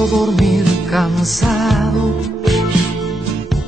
Quiero dormir cansado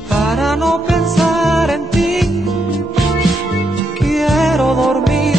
para no pensar en ti. Quiero dormir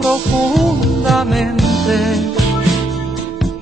profundamente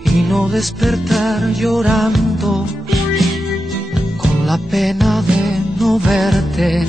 y no despertar llorando con la pena de no verte.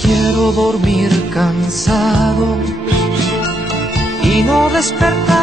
Quiero dormir cansado y no despertar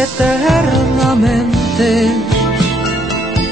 eternamente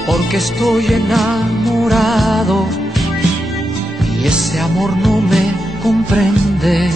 porque estoy enamorado y ese amor no me comprende.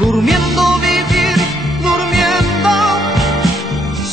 Durmiendo vivir, durmiendo,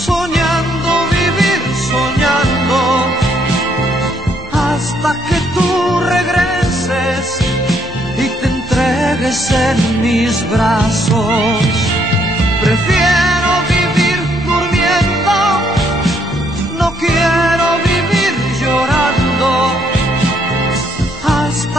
soñando vivir, soñando, hasta que tú regreses y te entregues en mis brazos.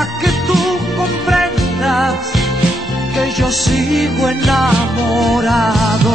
Hasta que tú comprendas que yo sigo enamorado.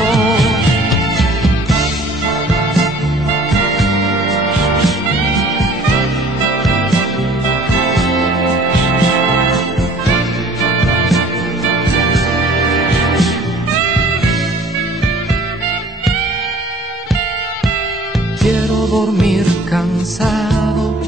Quiero dormir cansado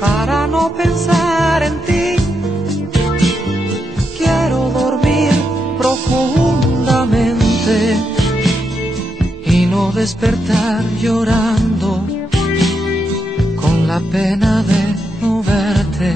para no pensar y no despertar llorando con la pena de no verte.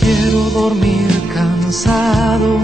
Quiero dormir cansado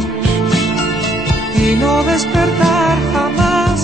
y no despertar jamás.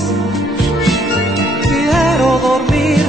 Quiero dormir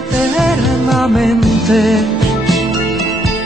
eternamente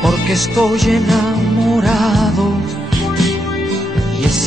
porque estoy enamorado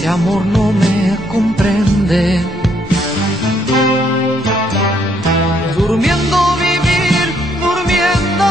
amor no me comprende. Durmiendo vivir, durmiendo,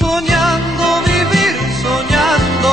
soñando vivir, soñando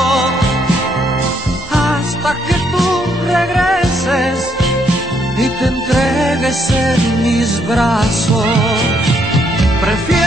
hasta que tú regreses y te entregues en mis brazos. Prefiero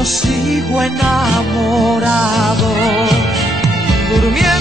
yo sigo enamorado, durmiendo